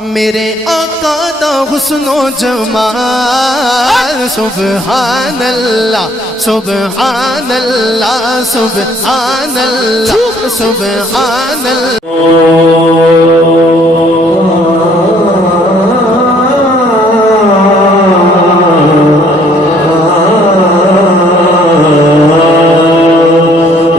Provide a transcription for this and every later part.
میرے آقا دا حسن و جمال سبحان اللہ سبحان اللہ سبحان اللہ سبحان اللہ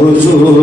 Chor chor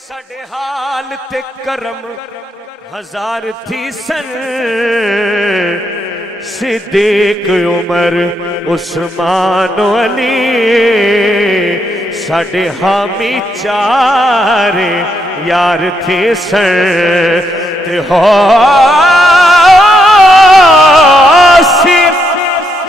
سڑے حال تے کرم ہزار تھی سن صدیق عمر عثمان و علی ساڑھے حامی چار یار تھی سن تے ہو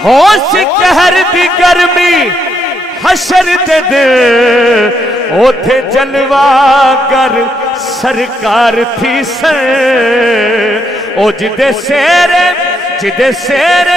ہوش کہر دی گرمی حشر دے دل، اوتھے جلوہ گر سرکار تھی سر۔ او جدے سیر جدے سیر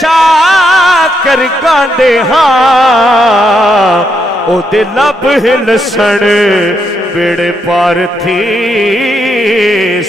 شاہ کر گاندے ہاں۔ او دے لب ہل سن بیڑے پار تھی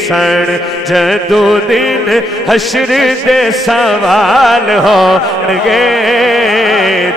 سن جدو دن حشر دے سوال ہونگے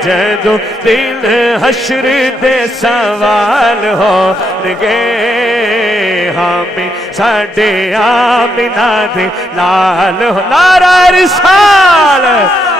جدو دن حشر دے سوال ہونگے ہمیں ساڑے آمینہ دے لال ہو نعرہ رسال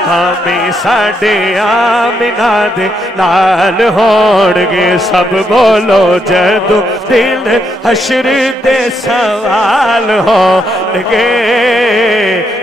ہمیں ساڑے آمین آدھے نال ہونگے سب بولو جدو دل حشر دے سوال ہونگے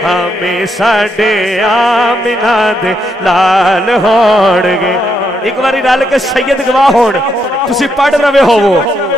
ہمیں ساڈے آمینہ دے لال ہونگے ایک باری ڈال کے سید گواہ ہون تسی پڑھ روے ہو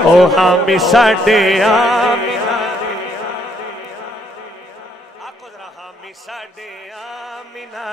وہ ہمیں ساڑے آمین آدھے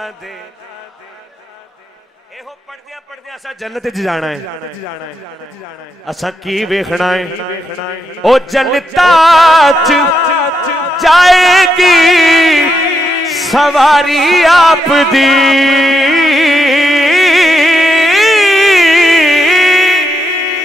ਆਮਿਨਾ ਦੇ ਇਹੋ ਪੜਦਿਆਂ ਪੜਦਿਆਂ ਅਸਾਂ ਜੰਨਤ 'ਚ ਜਾਣਾ ਹੈ ਅਸਾਂ ਕੀ ਵੇਖਣਾ ਹੈ ਉਹ ਜੰਨਤਾਂ 'ਚ ਜਾਏਗੀ ਸਵਾਰੀ ਆਪ ਦੀ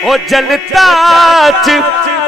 ਉਹ ਜਨਤਾ ਚ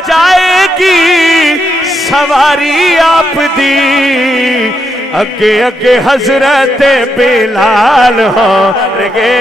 ਜਾਏਗੀ ਸਵਾਰੀ ਆਪ ਦੀ اگے اگے حضرت بلال ہو گے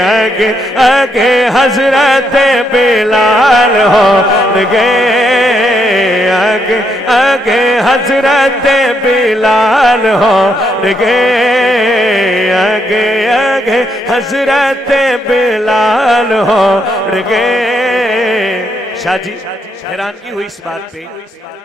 اگے اگے حضرت بلال ہو گے اگے اگے حضرت بلال ہو گے اگے اگے حضرت بلال ہو گے شاہ جی حیرانگی ہوئی اس بات پہ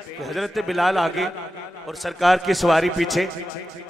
کہ حضرت بلال آگے اور سرکار کی سواری پیچھے۔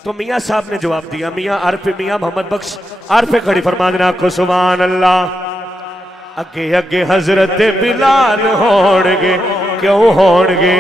تو میاں صاحب نے جواب دیا، میاں عرف، میاں محمد بخش، عرف کھڑی فرما دینا کو سبحان اللہ۔ اگے اگے حضرت بلال ہوڑگے کیوں ہوڑگے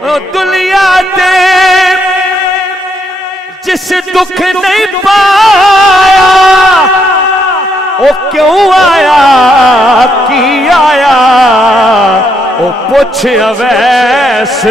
او دنیا تے جس دکھ نہیں پایا، او کیوں آیا، کی آیا؟ او پوچھ اویس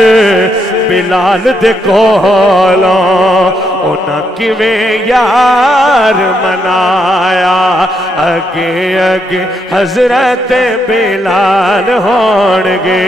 بلال دے کولوں، اونا کیویں یار منایا؟ اگے اگے حضرت بلال ہونگے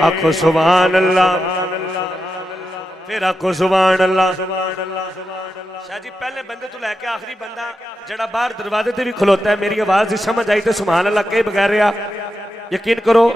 آکھو سبحان اللہ۔ پھر آکھو سبحان اللہ۔ شاہ جی پہلے بندے تو لے کے آخری بندہ، جڑا باہر دروازے تے بھی کھلوتا ہے، میری آواز ہی سمجھ آئی تے سبحان اللہ، کہے بغیر رہا۔ یقین کرو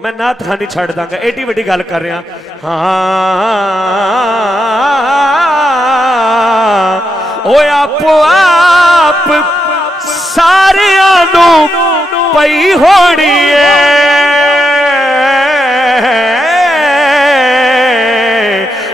میں نات خانی چھڑ داں گا ایڈی وڈی گل کر رہا ہاں اوے آپ آپ سارے آنو پئی ہوڑی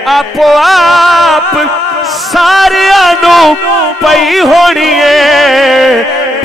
آپ آپ سارے آنو پئی ہوڑی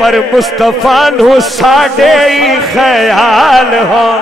پر مصطفیٰ نو ساڑے ہی خیال ہو۔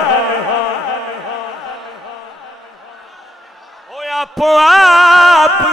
اوے آپ آپ،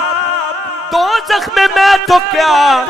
دو زخم میں تو کیا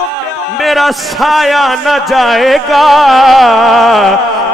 میرا سایہ نہ جائے گا؟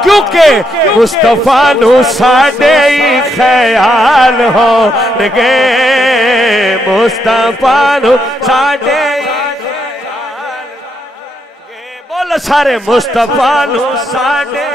کیونکہ مصطفیٰ نو ساڑے ہی خیال ہو۔ گے مصطفیٰ نو ساڑے بول سارے مصطفیٰ نو ساڑے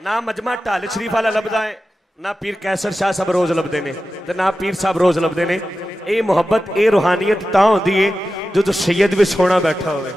نہ مجمع ٹال شریف والا لبدا ہے نہ پیر کیسر شاہ صاحب روز لبدے نے تے نہ پیر صاحب روز لبدے نے اے محبت اے روحانیت تاں ہوندی ہے جو تو سید بھی سونا بیٹھا ہوئے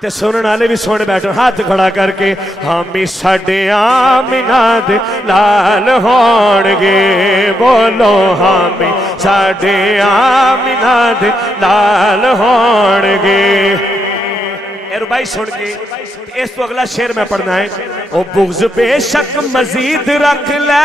تے سنن والے بھی سونے بیٹھے ہاتھ کھڑا کر کے، ہامی ساڈے آمینہ دے لال ہون گے۔ بولو ہامی ساڈے آمینہ دے لال ہون گے۔ اے ربائی سن کے، اس تو اگلا شیر میں پڑھنا ہے۔ او بغض بے شک مزید رکھ لے۔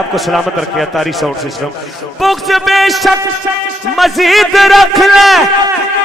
آپ کو سلامت رکھے تاری ساؤنڈ سسٹم۔ بغض بے شک مزید رکھ لے۔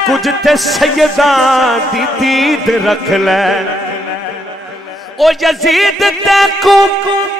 کچھ تے سیدان دی دید رکھ لے۔ او یزید تے کو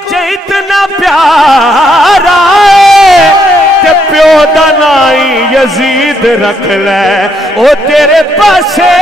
جیتنا پیارا ہے تے پیو دا نائی یزید رکھ لے۔ او تیرے پاسے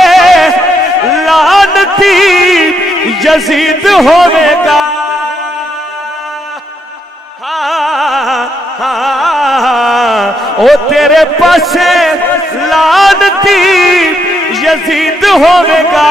لانتی یزید ہوئے گا۔ او تیرے پاسے لانتی یزید ہوئے گا۔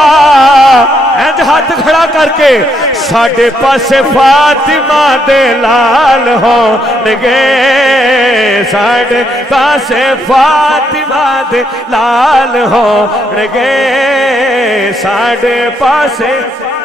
اینج ہاتھ کھڑا کر کے ساڑھے پاسے فاطمہ دے لال ہو نگے ساڑھے پاسے فاطمہ دے لال ہو نگے ساڑھے پاسے ماشاءاللہ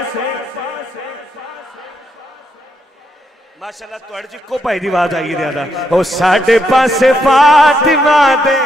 تو اڑ جی کو پائی دی آواز آئی دیا دا او ساڑھے پاسے فاطمہ دے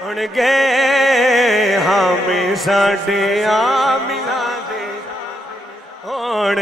ان گے۔ ہمیں ساڑھے آمینہ دے ان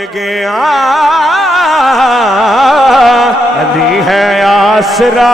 علی ہے آسرا۔